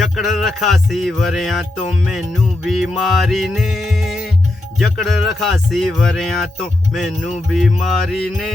ਜਕੜ ਰਖਾ ਸੀ ਵਰਿਆਂ ਤੋਂ ਮੈਨੂੰ ਬਿਮਾਰੀ ਨੇ। ਜਕੜ ਰਖਾ ਸੀ ਵਰਿਆਂ ਤੋਂ ਮੈਨੂੰ ਬਿਮਾਰੀ ਨੇ।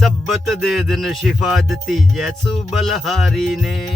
ਸਬਤ ਦੇ ਦਿਨ ਸ਼ਿਫਾ ਦਿੱਤੀ ਜੈਸੂ ਬਲਹਾਰੀ ਨੇ।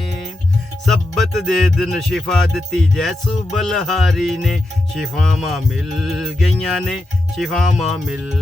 ਸਬਤ ਦੇ ਦਿਨ ਸ਼ਿਫਾ ਦਿੱਤੀ ਜੈਸੂ ਬਲਹਾਰੀ ਨੇ। ਸ਼ਿਫਾਵਾਂ ਮਿਲ ਗਈਆਂ ਨੇ, ਸ਼ਿਫਾਵਾਂ ਮਿਲ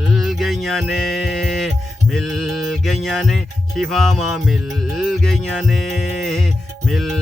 ਗਈਆਂ ਨੇ। ਮਿਲ ਗਈਆਂ ਨੇ, ਸ਼ਿਫਾਵਾਂ ਮਿਲ ਗਈਆਂ ਨੇ। ਮਿਲ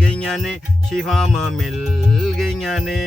ਗਈਆਂ ਨੇ ਸ਼ਿਫਾਵਾਂ ਮਿਲ ਗਈਆਂ ਨੇ।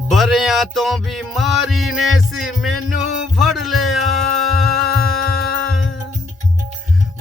ਬਰਿਆਂ ਤੋਂ ਬਿਮਾਰੀ ਨੇ ਸੀ, ਮੈਨੂੰ ਫੜ ਲਿਆ।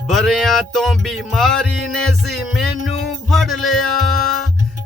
ਬਰਿਆਂ ਤੋਂ ਬਿਮਾਰੀ ਨੇ ਸੀ, ਮੈਨੂੰ ਫੜ ਲਿਆ।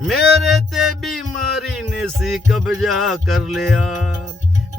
ਮੇਰੇ ਤੇ ਬਿਮਾਰੀ ਸੀ ਕਬਜ਼ਾ ਕਰ ਲਿਆ।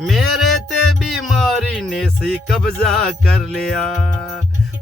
ਮੇਰੇ ਤੇ ਬਿਮਾਰੀ ਨੇ ਸੀ ਕਬਜ਼ਾ ਕਰ ਲਿਆ।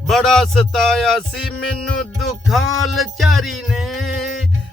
ਬੜਾ ਸਤਾਇਆ ਸੀ ਮੈਨੂੰ ਦੁੱਖਾਂ ਲਚਾਰੀ ਨੇ।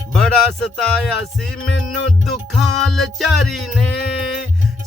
ਬੜਾ ਸਤਾਇਆ ਸੀ ਮੈਨੂੰ ਦੁੱਖਾਂ ਲਚਾਰੀ ਨੇ।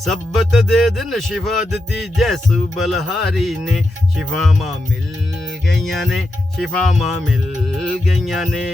ਸਬਤ ਦੇ ਦਿਨ ਸ਼ਿਫਾ ਦਿੱਤੀ ਜੈਸੂ ਬਲਹਾਰੀ ਨੇ। ਸ਼ਿਫਾਵਾਂ ਮਿਲ ਗਈਆਂ ਨੇ ਸ਼ਿਫਾਵਾਂ ਮਿਲ ਗਈਆਂ ਨੇ।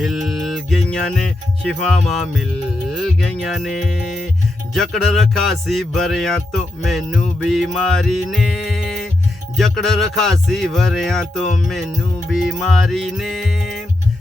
ਮਿਲ ਗਈਆਂ ਨੇ, ਸ਼ਿਫਾਵਾਂ ਮਿਲ ਗਈਆਂ ਨੇ। ਜਕੜ ਰਖਾ ਸੀ ਬਰਿਆਂ ਤੋਂ ਮੈਨੂੰ ਬਿਮਾਰੀ ਨੇ। ਜਕੜ ਰਖਾ ਸੀ ਵਰਿਆਂ ਤੋਂ ਮੈਨੂੰ ਬਿਮਾਰੀ ਨੇ।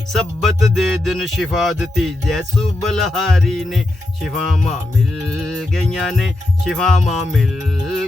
ਸਬਤ ਦੇ ਦਿਨ ਸ਼ਿਫਾ ਦਿੱਤੀ ਜੈਸੂ ਬਲਹਾਰੀ ਨੇ। ਸ਼ਿਫਾਵਾਂ ਮਿਲ ਗਈਆਂ ਨੇ, ਸ਼ਿਫਾਵਾਂ ਮਿਲ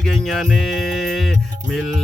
ਗਈਆਂ ਨੇ। ਮਿਲ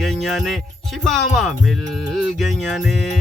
ਗਈਆਂ ਨੇ, ਸ਼ਿਫਾਵਾਂ ਮਿਲ ਗਈਆਂ ਨੇ।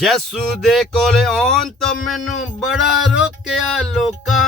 ਜੈਸੂ ਦੇ ਕੋਲ ਆਉਣ ਤੋਂ ਮੈਨੂੰ ਬੜਾ ਰੋਕਿਆ ਲੋਕਾਂ।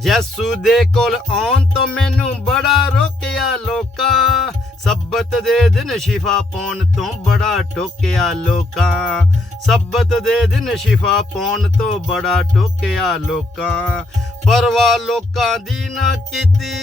ਜੈਸੂ ਦੇ ਕੋਲ ਆਉਣ ਤੋਂ ਮੈਨੂੰ ਬੜਾ ਰੋਕਿਆ ਲੋਕਾਂ। ਸਬਤ ਦੇ ਦਿਨ ਸ਼ਿਫਾ ਪਾਉਣ ਤੋਂ ਬੜਾ ਟੋਕਿਆ ਲੋਕਾਂ। ਸਬਤ ਦੇ ਦਿਨ ਸ਼ਿਫਾ ਪਾਉਣ ਤੋਂ ਬੜਾ ਟੋਕਿਆ ਲੋਕਾਂ। ਪਰਵਾ ਲੋਕਾਂ ਦੀ ਨਾ ਕੀਤੀ।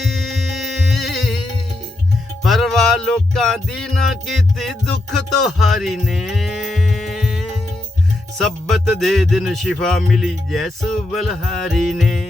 ਪਰਵਾ ਲੋਕਾਂ ਦੀ ਨਾ ਕੀਤੀ ਦੁੱਖ ਤੋਂ ਹਾਰੀ ਨੇ। ਸਬਤ ਦੇ ਦਿਨ ਸ਼ਿਫਾ ਮਿਲੀ ਜੈਸੂ ਬਲਹਾਰੀ ਨੇ।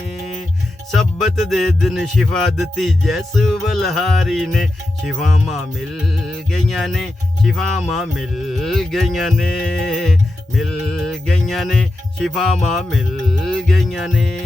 ਸਬਤ ਦੇ ਦਿਨ ਸ਼ਿਫਾ ਦਿੱਤੀ ਜੈਸੂ ਬਲਹਾਰੀ ਨੇ। ਸ਼ਿਫਾਵਾਂ ਮਿਲ ਗਈਆਂ ਨੇ, ਸ਼ਿਫਾਵਾਂ ਮਿਲ ਗਈਆਂ ਨੇ, ਮਿਲ ਗਈਆਂ ਨੇ, ਸ਼ਿਫਾਵਾਂ ਮਿਲ ਗਈਆਂ ਨੇ,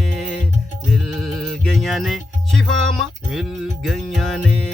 ਮਿਲ ਗਈਆਂ ਨੇ, ਸ਼ਿਫਾਵਾਂ ਮਿਲ ਗਈਆਂ ਨੇ।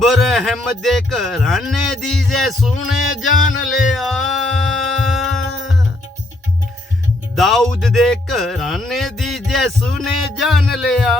ਅਬਰਹਮ ਦੇ ਘਰਾਨੇ ਦੀ ਜੇ ਸੁਣੇ ਜਾਣ ਲਿਆ। ਦਾਊਦ ਦੇ ਘਰਾਨੇ ਦੀ ਜੇ ਸੁਨੇ ਜਾਣ ਲਿਆ।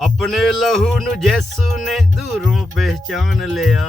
ਆਪਣੇ ਲਹੂ ਨੂੰ ਜੈਸੂ ਨੇ ਦੂਰੋਂ ਪਹਿਚਾਨ ਲਿਆ।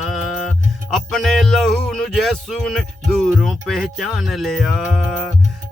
ਆਪਣੇ ਲਹੂ ਨੂੰ ਜੈਸੂ ਨੇ ਦੂਰੋਂ ਪਹਿਚਾਨ ਲਿਆ।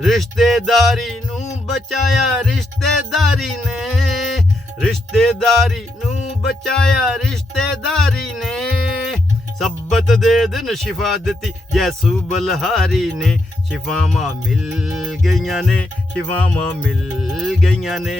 ਰਿਸ਼ਤੇਦਾਰੀ ਨੂੰ ਬਚਾਇਆ ਰਿਸ਼ਤੇਦਾਰੀ ਨੇ। ਰਿਸ਼ਤੇਦਾਰੀ ਨੂੰ ਬਚਾਇਆ ਰਿਸ਼ਤੇਦਾਰੀ ਸਬਤ ਦੇ ਦਿਨ ਸ਼ਿਫਾ ਦਿੱਤੀ। ਜੈਸੂ ਬਲਹਾਰੀ ਨੇ ਸ਼ਿਫਾਵਾਂ ਮਿਲ ਗਈਆਂ ਨੇ, ਸ਼ਿਫਾਵਾਂ ਮਿਲ ਗਈਆਂ ਨੇ,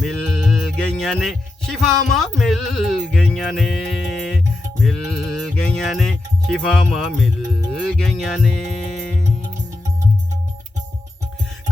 ਮਿਲ ਗਈਆਂ ਨੇ, ਸ਼ਿਫਾਵਾਂ ਮਿਲ ਗਈਆਂ ਨੇ, ਮਿਲ ਗਈਆਂ ਨੇ, ਸ਼ਿਫਾਵਾਂ ਮਿਲ ਗਈਆਂ ਨੇ।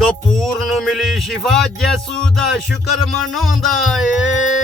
ਕਪੂਰ ਨੂੰ ਮਿਲੀ ਸ਼ਿਫਾ, ਜੈਸੂ ਦਾ ਸ਼ੁਕਰ ਮਨਾਉਂਦਾ ਏ।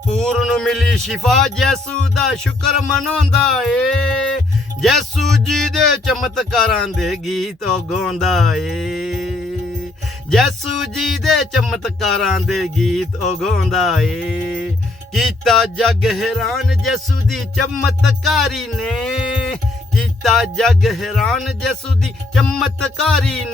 ਕਪੂਰ ਨੂੰ ਮਿਲੀ ਸ਼ਿਫਾ ਜੈਸੂ ਦਾ ਸ਼ੁਕਰ ਮਨਾਉਂਦਾ ਏ। ਜੈਸੂ ਜੀ ਦੇ ਚਮਤਕਾਰਾਂ ਦੇ ਗੀਤ ਉਹ ਗਾਉਂਦਾ ਏ। ਜੈਸੂ ਜੀ ਦੇ ਚਮਤਕਾਰਾਂ ਦੇ ਗੀਤ ਉਹ ਗਾਉਂਦਾ ਏ। ਕੀਤਾ ਜਗ ਹੈਰਾਨ ਜੈਸੂ ਦੀ ਚਮਤਕਾਰੀ ਨੇ। ਕੀਤਾ ਜਗ ਹੈਰਾਨ ਜੈਸੂ ਦੀ ਚਮਤਕਾਰੀ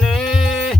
ਨੇ।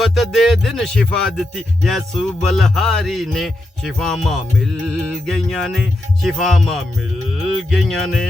ਸਬਤ ਦੇ ਦਿਨ ਸ਼ਿਫਾ ਦਿੱਤੀ। ਯੈਸੂ ਬਲਹਾਰੀ ਨੇ ਸ਼ਿਫਾਵਾਂ ਮਿਲ ਗਈਆਂ ਨੇ, ਸ਼ਿਫਾਵਾਂ ਮਿਲ ਗਈਆਂ ਨੇ,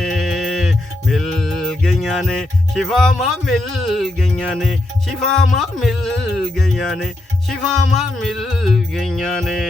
ਮਿਲ ਗਈਆਂ ਨੇ, ਸ਼ਿਫਾਵਾਂ ਮਿਲ ਗਈਆਂ ਨੇ, ਸ਼ਿਫਾਵਾਂ ਮਿਲ ਗਈਆਂ ਨੇ, ਸ਼ਿਫਾਵਾਂ ਮਿਲ ਗਈਆਂ ਨੇ।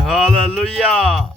ਹਾਲੇਲੂਇਆ।